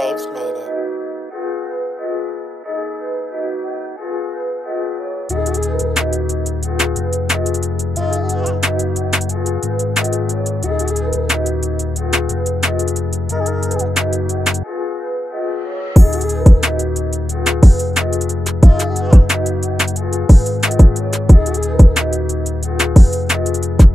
Waves made it.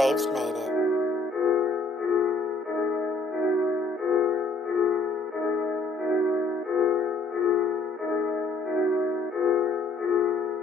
waves made it.